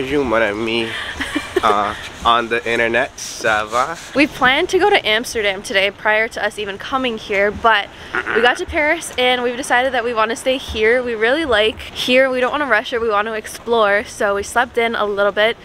mon ami. Uh, on the internet, ça va? We planned to go to Amsterdam today prior to us even coming here, but we got to Paris and we've decided that we want to stay here. We really like here. We don't want to rush it. We want to explore. So we slept in a little bit.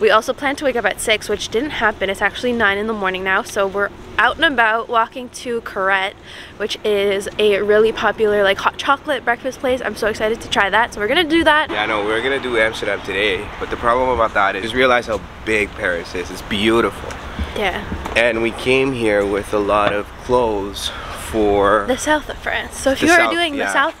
We also planned to wake up at 6, which didn't happen. It's actually 9 in the morning now, so we're out and about walking to Carette, which is a really popular like hot chocolate breakfast place. I'm so excited to try that, so we're gonna do that. Yeah, I know, we're gonna do Amsterdam today, but the problem about that is just realize how big Paris is. It's beautiful. Yeah. And we came here with a lot of clothes for the south of France. So if you are doing yeah. the south of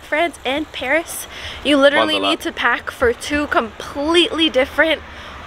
France and Paris, you literally need to pack for two completely different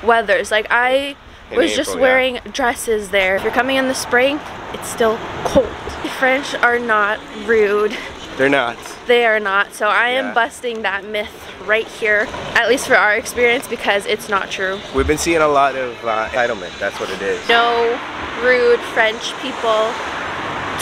weathers. Like I In was just April, yeah. wearing dresses there. If you're coming in the spring, it's still cold. The French are not rude. They're not. They are not. So I am busting that myth right here, at least for our experience, because it's not true. We've been seeing a lot of uh, entitlement. That's what it is. No rude French people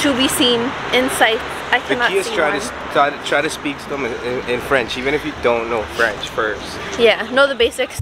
to be seen in sight. I The cannot key is see try one. to, try to try to speak to them in, in, in French, even if you don't know French first. Yeah, know the basics.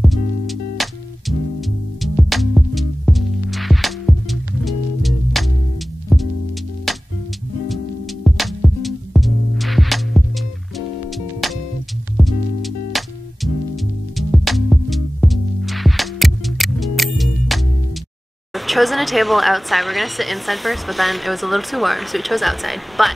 Chosen a table outside. We're gonna sit inside first, but then it was a little too warm, so we chose outside. But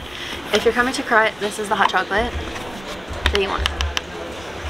if you're coming to Carette, this is the hot chocolate that you want.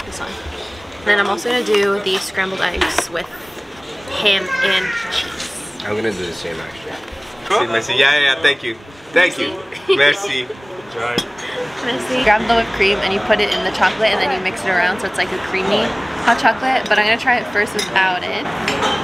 This one. Then I'm also gonna do the scrambled eggs with ham and cheese. I'm gonna do the same actually. See, Messi. Yeah, yeah, yeah, thank you. Thank you. Merci. Messy. Grab the whipped cream and you put it in the chocolate and then you mix it around so it's like a creamy hot chocolate. But I'm gonna try it first without it.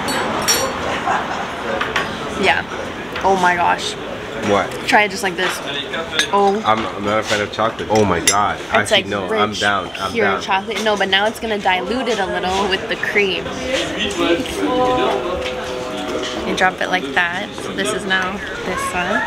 Yeah. Oh my gosh. What? Try it just like this. Oh. I'm, I'm not a fan of chocolate. Oh my god. It's Actually, like no, rich, I'm down. I'm pure down. chocolate. No, but now it's gonna dilute it a little with the cream. You drop it like that. So this is now this one.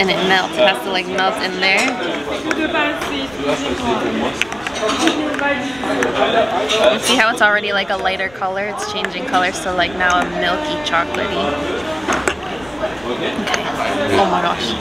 And it melts. It has to like melt in there. You see how it's already like a lighter color? It's changing color, so like now a milky chocolatey. Okay. Oh my gosh.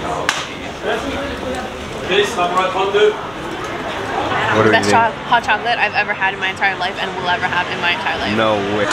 What Best cho hot chocolate I've ever had in my entire life and will ever have in my entire life. No way.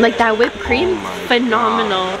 Like that whipped cream, Oh phenomenal.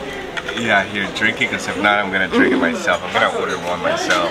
Yeah, here, drink it, because if not, I'm gonna drink it myself. I'm gonna order one myself.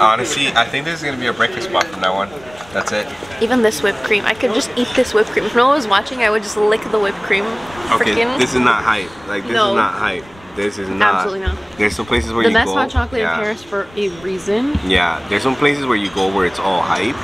Honestly, I think this is gonna be a breakfast spot from now on. That's it. Even this whipped cream, I could just eat this whipped cream. If no one was watching, I would just lick the whipped cream. Okay, Freaking this is not hype. Like, this No. is not hype. This is not. Absolutely not. There's some places where the you best go. hot chocolate yeah. in Paris for a reason. Yeah, there's some places where you go where it's all hype.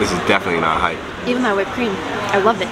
This is definitely not hype. Even that whipped cream, I love it.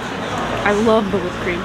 I love the whipped cream.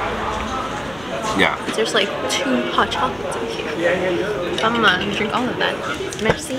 Yeah. There's like two hot chocolates in here. I'm gonna drink all of that. Merci.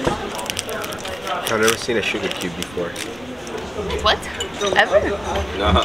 I've never seen a sugar cube before. What? Ever? No.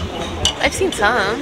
I've seen some.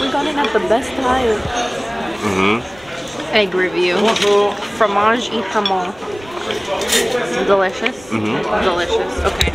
We got it at the best time. Mm-hmm. Egg review. Fromage et hamon. Delicious. Mhm. Delicious. Okay.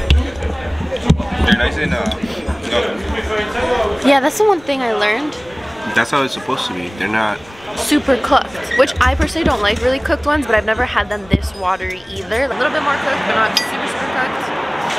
They're nice and uh, no, Yeah, that's the one thing I learned. That's how it's supposed to be. They're not. Super cooked, which I personally don't like really cooked ones, but I've never had them this watery either. A little bit more cooked, but not super super cooked.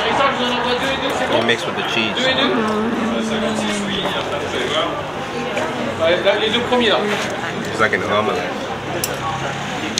They mix with the cheese. It's like an omelet.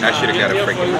I should have got a freaking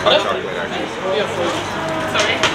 hot chocolate actually.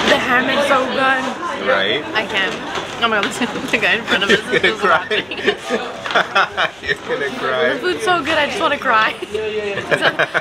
The ham is so good. Right? I can't. Oh my god, the guy in front of us You're is gonna laughing. Cry. You're gonna The food's so good, I just want to cry.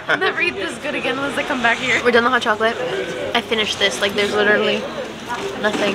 I'll never eat this good again unless I come back here. We're done the hot chocolate. I finished this. Like, there's literally nothing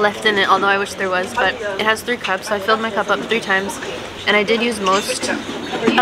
left in it, although I wish there was. But it has three cups, so I filled my cup up three times. And I did use most of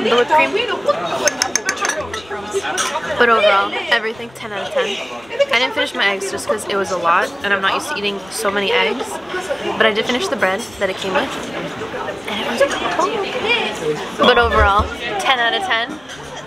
the whipped cream. But overall, everything 10 out of 10. I didn't finish my eggs just because it was a lot, and I'm not used to eating so many eggs. But I did finish the bread that it came with. And it was bomb. But overall, 10 out of 10.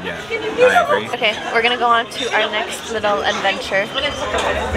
Yeah, I agree. Okay, we're gonna go on to our next little adventure.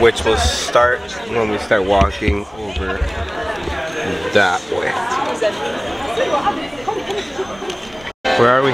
Which will start when we start walking over that way. Where are we?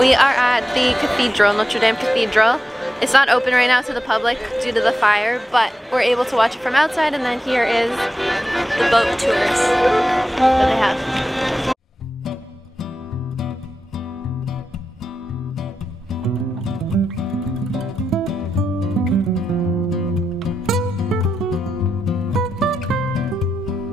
We are at the cathedral, Notre Dame Cathedral. It's not open right now to the public due to the fire, but we're able to watch it from outside and then here is the boat tours that they have.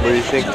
What do you think?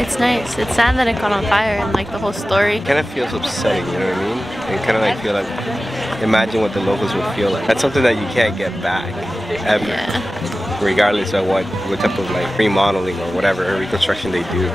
It's nice. It's sad that it caught on fire and like the whole story. kind of feels upsetting, you know what I mean? And kind of like feel like, imagine what the locals would feel like. That's something that you can't get back, ever. Yeah. Regardless of what, what type of like remodeling or whatever reconstruction they do.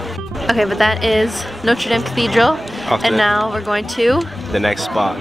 Okay, but that is Notre Dame Cathedral. Off And now we're going to The next spot.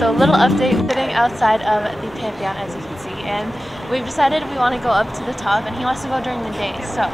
So a little update. Sitting outside of the Pantheon, as you can see, and we've decided we want to go up to the top, and he wants to go during the day. So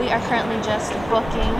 we are currently just booking.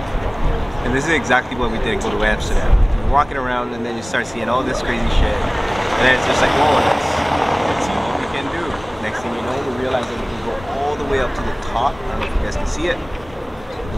And this is exactly what we did go to Amsterdam. You're walking around and then you start seeing all this crazy shit. And then it's just like, let's see what we can do. Next thing you know, we realize that we can go all the way up to the top. I don't know if you guys can see it.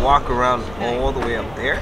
Walk around all the way up there.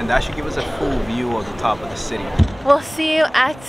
And that should give us a full view of the top of the city. We'll see you at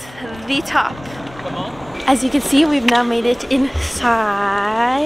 the top. As you can see, we've now made it inside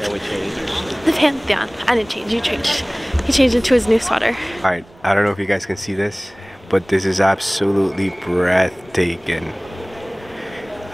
Then we changed. the Pantheon. I didn't change, you changed. He changed into his new sweater. Alright, I don't know if you guys can see this, but this is absolutely breathtaking.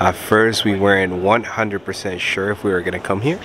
At first, we weren't 100% sure if we were gonna come here,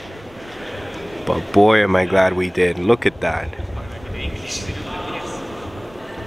but boy, am I glad we did. Look at that.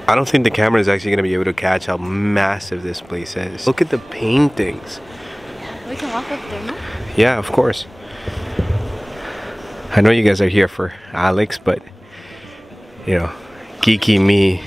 I don't think the camera is actually gonna be able to catch how massive this place is. Look at the paintings. We can walk up there, no? Yeah, of course. I know you guys are here for Alex, but you know, geeky me.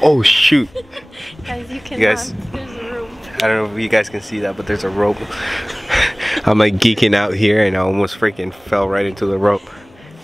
Oh shoot! Guys, you can. guys- There's a room. I don't know if you guys can see that, but there's a rope. I'm like geeking out here, and I almost freaking fell right into the rope.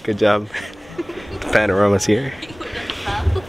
Good job. The panorama's here.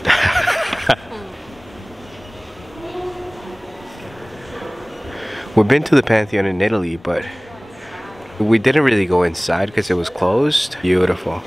We've been to the Pantheon in Italy, but we didn't really go inside because it was closed. Beautiful.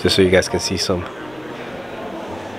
Just so you guys can see some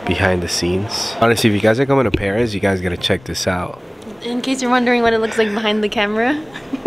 behind the scenes. Honestly, if you guys are coming to Paris, you guys gotta check this out. In case you're wondering what it looks like behind the camera,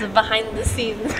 the behind the scenes.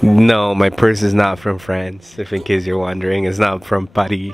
No, my purse is not from France. If in case you're wondering, it's not from Paris.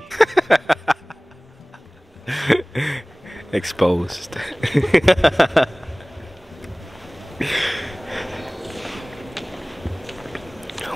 Exposed.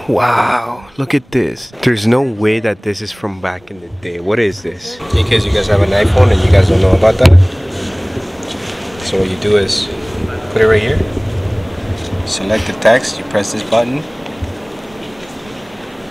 wow, look at this. There's no way that this is from back in the day. What is this? In case you guys have an iPhone and you guys don't know about that. So what you do is put it right here. Select the text, you press this button,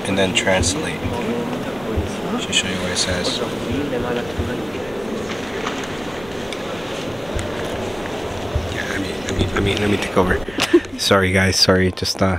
and then translate. Should show you what it says. Yeah, let me, let me, let me, let me take over. sorry guys, sorry, just uh,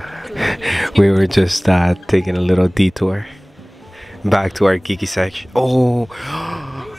we were just uh, taking a little detour back to our geeky section. Oh,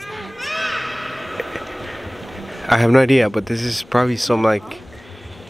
I have no idea, but this is probably some like,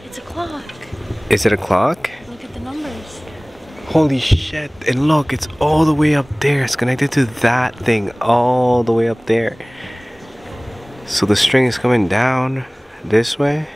It's a clock. is it a clock? Look at the numbers. Holy shit. And look, it's all the way up there. It's connected to that thing all the way up there. So the string is coming down this way.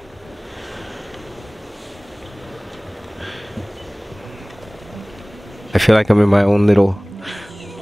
I feel like I'm in my own little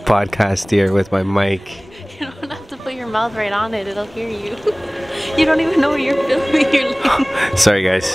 podcast here with my mic. You don't have to put your mouth right on it, it'll hear you. You don't even know where you're filming. You're Sorry guys.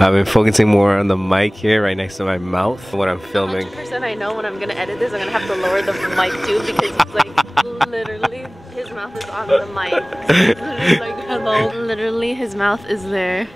I've been focusing more on the mic here right next to my mouth when I'm filming. 100% I know when I'm gonna edit this, I'm gonna have to lower the mic too because it's like literally his mouth is on the mic. It's literally like hello. Literally his mouth is there.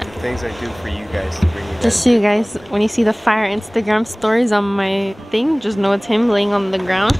The things I do for you guys to bring you guys. Just so you guys, when you see the fire Instagram stories on my thing, just know it's him laying on the ground.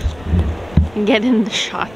Get in the shot.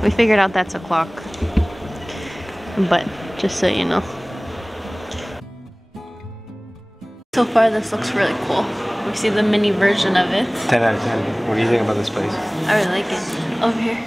We figured out that's a clock. But just so you know. So far this looks really cool. We see the mini version of it. 10 out of 10. What do you think about this place? I really like it. Over here.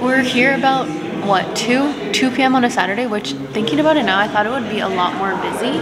We're here about what 2 2 p.m. on a Saturday which thinking about it now I thought it would be a lot more busy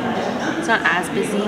it's not as busy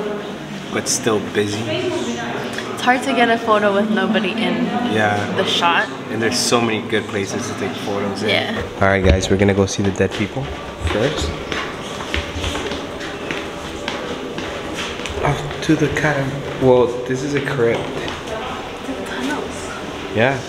But still busy. it's hard to get a photo with nobody in Yeah. the shot And there's so many good places to take photos in. Yeah. Alright guys, we're gonna go see the dead people first. To the kind of well, this is a crypt. The tunnels Yeah.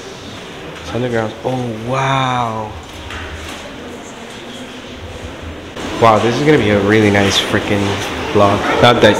It's underground. Oh wow. Wow, this is gonna be a really nice freaking vlog. Not that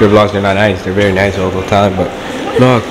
your vlogs are not nice, they're very nice all the time, but look.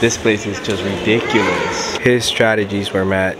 This place is just ridiculous. His strategies were Matt.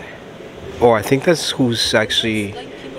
Oh, I think that's who's actually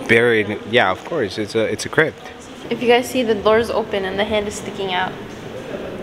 buried. Yeah, of course. It's a it's a crypt. If you guys see the door's open and the hand is sticking out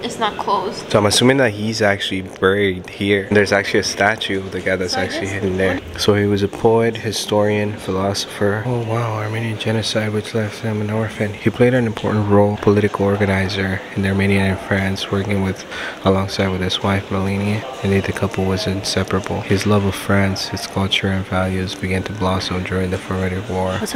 it's not closed So I'm assuming that he's actually buried here. There's actually a statue of the guy that's So actually hidden there. So he was a poet, historian, philosopher. Oh wow, Armenian genocide which left him an orphan. He played an important role, political organizer in the Armenian and France, working with alongside with his wife Melania. Indeed, the couple was inseparable. His love of France, its culture and values began to blossom during the formative war. what's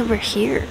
over here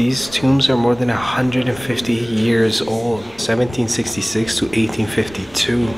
these tombs are more than 150 years old. 1766 to 1852.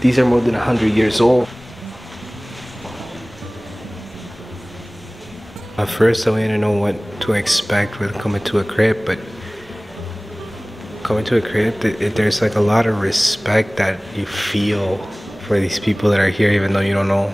These are more than 100 years old. At first, I didn't know what to expect with coming to a crypt, but coming to a crypt, it, it- there's like a lot of respect that you feel for these people that are here, even though you don't know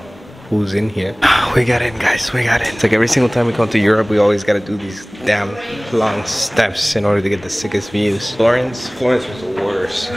who's in here. We got in, guys. We got in. It's like every single time we come to Europe, we always gotta do these damn long steps in order to get the sickest views. Florence, Florence was the worst.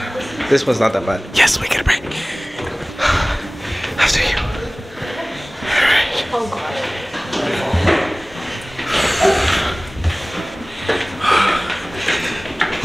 This one's not that bad. Yes, we get a break. After you. oh god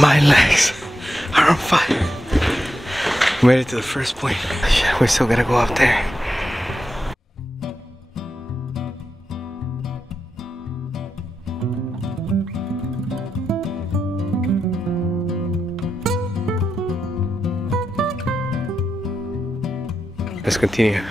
My legs are on fire. We made it to the first point. Shit, we still gotta go up there. Let's continue.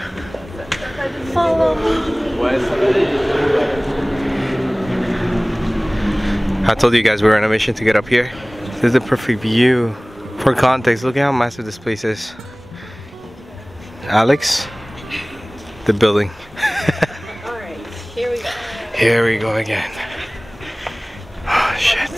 follow me I told you guys we were on a mission to get up here. This is the perfect view. For context, look at how massive this place is. Alex, the building. all right here we go Here we go again. Oh shit.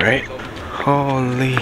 Right? Holy.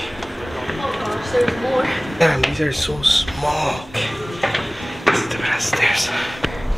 There's more Damn, these are so small. Look at the stairs.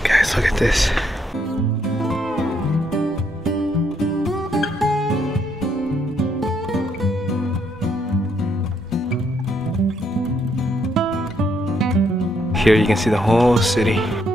Guys, look at this. Here you can see the whole city.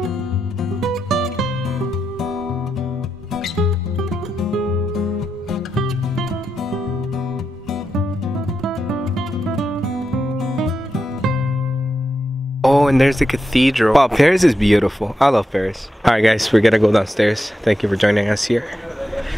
And there's the cathedral. Wow, Paris is beautiful. I love Paris. All right, guys, we're gonna go downstairs. Thank you for joining us here.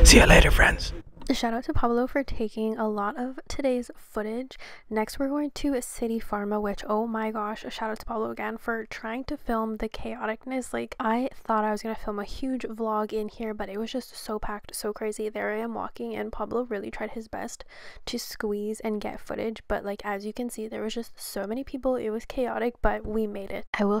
See you later, friends. Shout out to Pablo for taking a lot of today's footage. Next, we're going to City Pharma, which, oh my gosh, a shout out to Pablo again for trying to film the chaoticness. Like, I thought I was going to film a huge vlog in here, but it was just so packed, so crazy. There I am walking, and Pablo really tried his best to squeeze and get footage. But, like, as you can see, there was just so many people. It was chaotic, but we made it. I will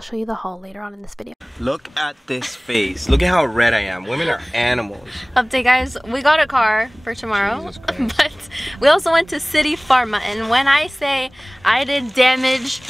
show you the haul later on in this video. Look at this face. Look at how red I am. Women are animals. Update guys, we got a car for tomorrow, but we also went to City Pharma and when I say I did damage,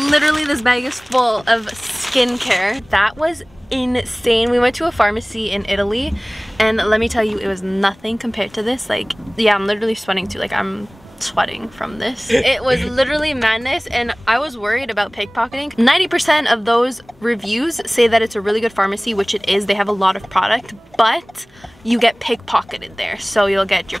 literally this bag is full of skincare. That was insane. We went to a pharmacy in Italy and let me tell you, it was nothing compared to this. Like, yeah, I'm literally sweating too. Like, I'm sweating from this. It was literally madness and I was worried about pickpocketing. 90% of those reviews say that it's a really good pharmacy, which it is. They have a lot of product, but you get pickpocketed there. So you'll get your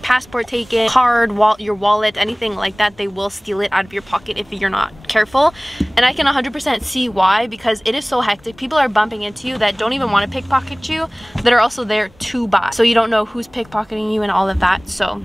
passport taken, card, wall your wallet, anything like that. They will steal it out of your pocket if you're not careful. And I can 100% see why because it is so hectic. People are bumping into you that don't even want to pickpocket you that are also there to buy. So you don't know who's pickpocketing you and all of that. So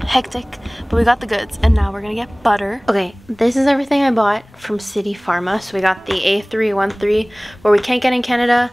hectic but we got the goods and now we're gonna get butter. Okay this is everything i bought from city pharma. So we got the a313 where we can't get in canada.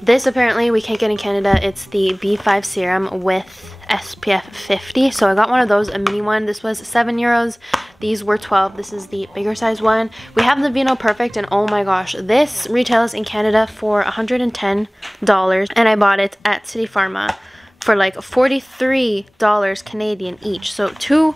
This apparently we can't get in canada. It's the b5 serum with spf 50 so i got one of those a mini one. This was seven euros. These were 12 this is the bigger size one. We have the Vinoperfect and oh my gosh this retails in canada for 110 dollars. And i bought it at city pharma for like $43 Canadian each. So two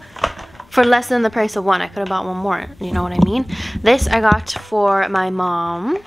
for less than the price of one. I could have bought one more, you know what I mean? This I got for my mom.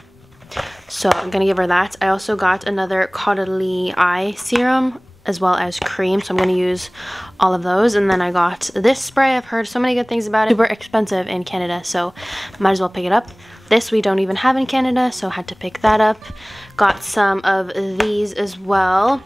So I'm gonna give her that. I also got another Caudalie eye serum as well as cream. So I'm gonna use all of those. And then I got this spray. I've heard so many good things about it. Super expensive in Canada, so might as well pick it up. This we don't even have in Canada, so had to pick that up. Got some of these as well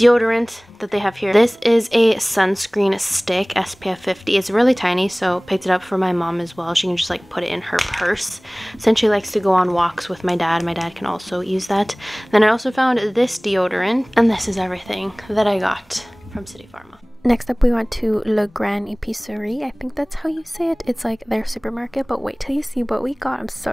deodorant that they have here. This is a sunscreen stick, SPF 50. It's really tiny, so picked it up for my mom as well. She can just like put it in her purse since she likes to go on walks with my dad. My dad can also use that. Then I also found this deodorant, and this is everything that I got from City Pharma. Next up, we went to Le Grand Épicerie. I think that's how you say it. It's like their supermarket, but wait till you see what we got. I'm so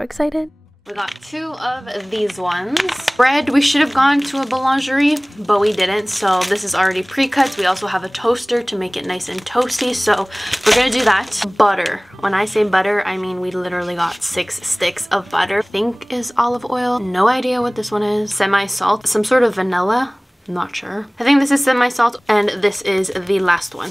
excited. We got two of these ones. Bread, we should have gone to a boulangerie, but we didn't. So this is already pre-cut. We also have a toaster to make it nice and toasty. So we're gonna do that. Butter. When I say butter, I mean we literally got six sticks of butter. I think is olive oil. No idea what this one is. Semi-salt. Some sort of vanilla not sure. I think this is semi-salt and this is the last one.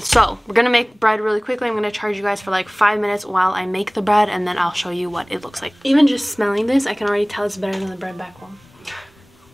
So we're gonna make bread really quickly. I'm gonna charge you guys for like five minutes while I make the bread and then I'll show you what it looks like. Even just smelling this, I can already tell it's better than the bread back home.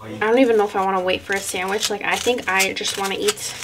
I don't even know if I want to wait for a sandwich. Like I think I just want to eat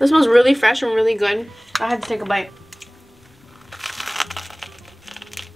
This smells really fresh and really good. I had to take a bite.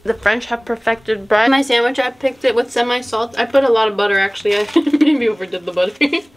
The French have perfected bread. My sandwich, I picked it with semi-salt. I put a lot of butter actually. I maybe overdid the butter.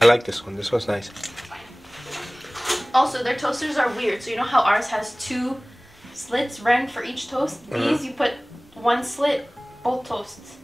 I like this one. This one's nice. Also, their toasters are weird. So you know how ours has two slits, Ren, for each toast? -huh. These, you put one slit, both toasts.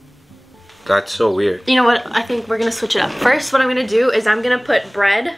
That's so weird. You know what? I think we're going to switch it up. First, what I'm going to do is I'm going to put bread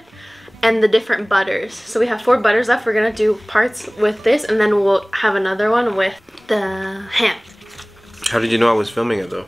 and the different butters. So we have four butters left. We're gonna do parts with this and then we'll have another one with the ham. How did you know I was filming it though?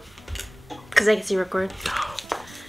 Because I can see record.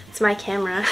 It's my camera.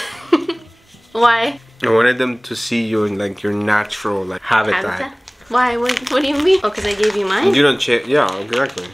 Why? I wanted them to see you in like your natural like habitat. habitat? Why? What, what do you mean? Oh, because I gave you mine? You don't check. Yeah, exactly.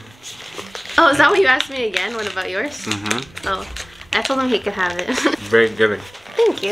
Oh, is that what you asked me again? What about yours? Mm-hmm. Oh, I told him he could have it. Very good. Thank you.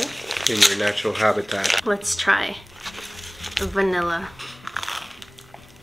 In your natural habitat. Let's try vanilla.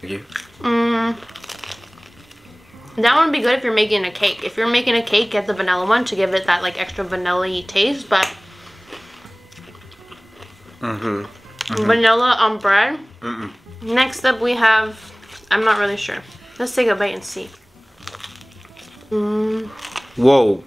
Thank you. Mmm. That one would be good if you're making a cake. If you're making a cake, get the vanilla one to give it that like extra vanilla taste, but mm -hmm. Mm -hmm. vanilla on bread. Mm -mm. Next up we have, I'm not really sure. Let's take a bite and see. Mmm. Whoa.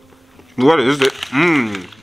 What is it? Mmm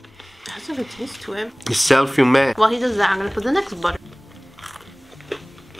has a good taste to it. It's sel fumé. While he does that, I'm gonna put the next butter.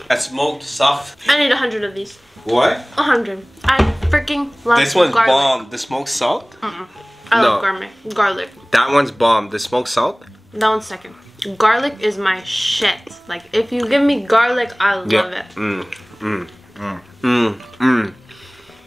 A smoked soft. I need a hundred of these. What? A hundred. I freaking love This one's garlic. bomb. The smoked salt? Mm -mm. I no. love garlic. Garlic. That one's bomb. The smoked salt? That one's second. Garlic is my shit. Like, if you give me garlic, I love yeah. it. Mmm. Mmm. Mmm. Mmm. Mmm.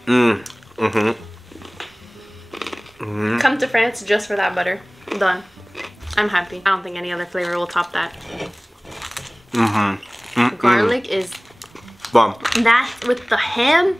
Mmm. Mm-hmm. Mm -hmm. Come to France just for that butter. Done. I'm happy. I don't think any other flavor will top that. Mm-hmm. Mm -mm. Garlic is bomb. That with the ham,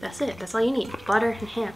that's it. That's all you need. Butter and ham.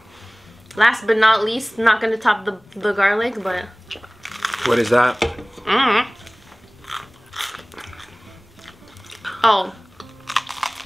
Last but not least, not gonna top the the garlic, but. What is that? Mm. Oh,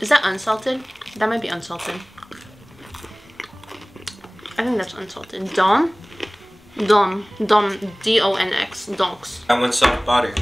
is that unsalted? That might be unsalted. I think that's unsalted. Don? Don. Don. D-O-N-X. Donks. I want soft butter.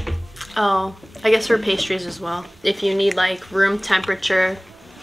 Oh, I guess for pastries as well. If you need like room temperature,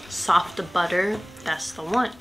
soft butter, that's the one.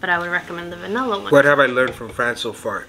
But I would recommend the vanilla one. What have I learned from France so far?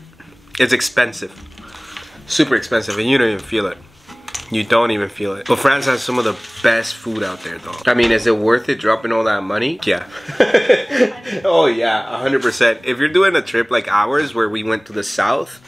It's expensive. Super expensive, and you don't even feel it. You don't even feel it. But France has some of the best food out there, though. I mean, is it worth it dropping all that money? Yeah. oh, yeah, 100%. If you're doing a trip like ours, where we went to the south,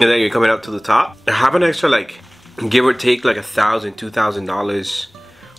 and then you're coming up to the top, have an extra, like, give or take, like a thousand, two thousand dollars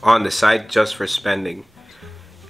on the side just for spending.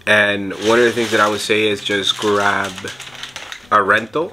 And one of the things that I would say is just grab a rental.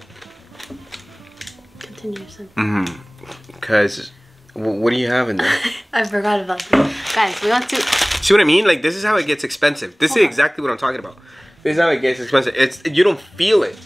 Continue, son. Mm-hmm. Because, what do you have in there? I forgot about this. Guys, we want to... See what I mean? Like, this is how it gets expensive. This is exactly what I'm talking about. This is how it gets expensive. It's You don't feel it.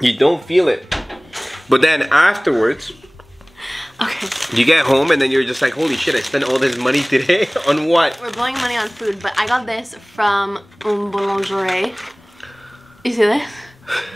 You don't feel it. But then afterwards, Okay. you get home and then you're just like, holy shit, I spent all this money today on what? We're blowing money on food, but I got this from Un Boulangerie. You see this?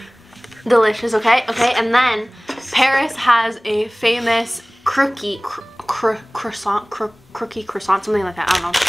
Delicious, okay? Okay, and then Paris has a famous crookie, cr cr croissant, cr crookie croissant, something like that, I don't know.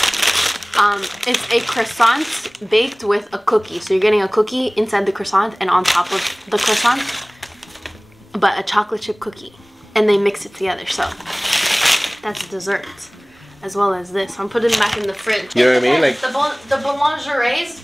Um, it's a croissant baked with a cookie. So you're getting a cookie inside the croissant and on top of the croissant, but a chocolate chip cookie. And they mix it together, so that's dessert. As well as this. I'm putting it back in the fridge. You know what I mean? Like- the, bou- the boulangeries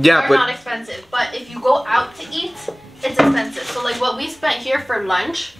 Yeah, are but not expensive, but if you go out to eat, it's expensive. So like what we spent here for lunch,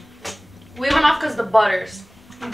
we went off because the butters.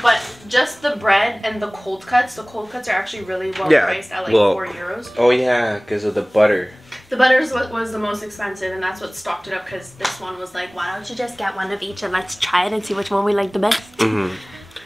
But just the bread and the cold cuts, the cold cuts are actually really well Yeah, priced at like well- four euros. oh yeah, because of the butter. The butters was, was the most expensive, and that's what stocked it up. Because this one was like, why don't you just get one of each and let's try it and see which one we like the best. Mm-hmm.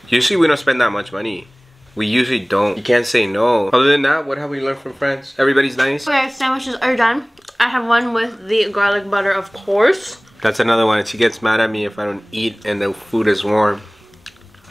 Usually we don't spend that much money. We usually don't. You can't say no. Other than that, what have we learned from France? Everybody's nice. Okay, sandwiches are done. I have one with the garlic butter, of course. That's another one. She gets mad at me if I don't eat and the food is warm.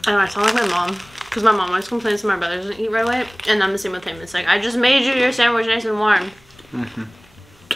I know, I sound like my mom. Because my mom always complains that my brother doesn't eat right away. And I'm the same with him. It's like, I just made you your sandwich nice and warm. Mm-hmm.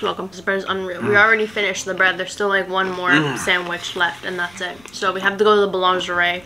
Welcome. This bread is unreal. Mm. We already finished the bread. There's still like one more sandwich left and that's it. So we have to go to the boulangerie.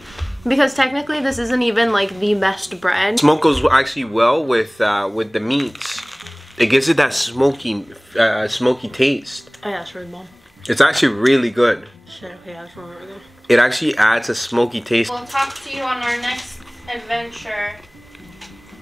Because technically this isn't even like the best bread. Smoke goes actually well with uh, with the meats. It gives it that smoky, uh, smoky taste. Oh yeah, that's really bomb. It's actually really good. Shit, okay, that's really good. It actually adds a smoky taste. We'll talk to you on our next adventure.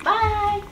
Bye!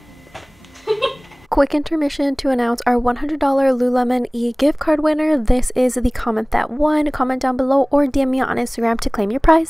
Quick intermission to announce our $100 Lululemon e gift card winner. This is the comment that won. Comment down below or DM me on Instagram to claim your prize.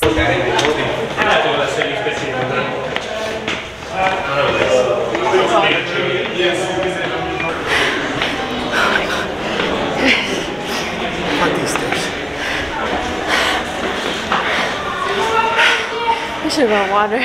Fuck these things. We should go water.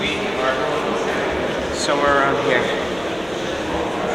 We are somewhere around here.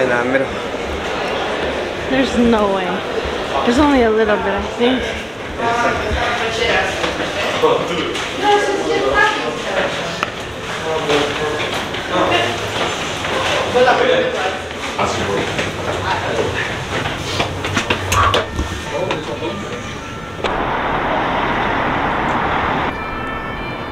In the middle. There's no way. There's only a little bit, I think.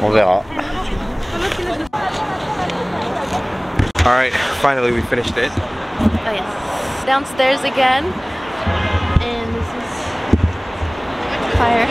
On verra. Alright, finally we finished it. Oh yes. Downstairs again. And this is fire.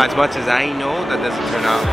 As much as I know, that doesn't turn out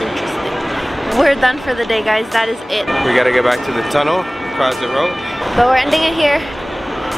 interesting. We're done for the day, guys. That is it. We gotta get back to the tunnel, across the road. But we're ending it here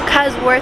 because we're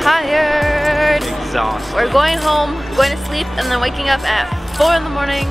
tired. Exhaust. We're going home, going to sleep, and then waking up at 4 in the morning.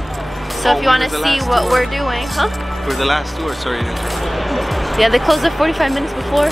So Oh, if you want to see what tour. we're doing, huh? For the last tour, sorry. Yeah, they closed at 45 minutes before.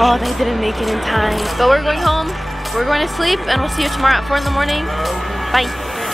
Oh, they didn't make it in time. But we're going home, we're going to sleep, and we'll see you tomorrow at 4 in the morning. Bye.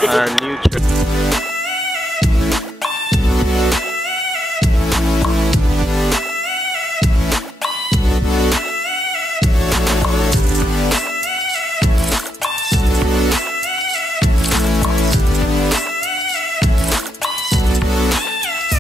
Our new trip.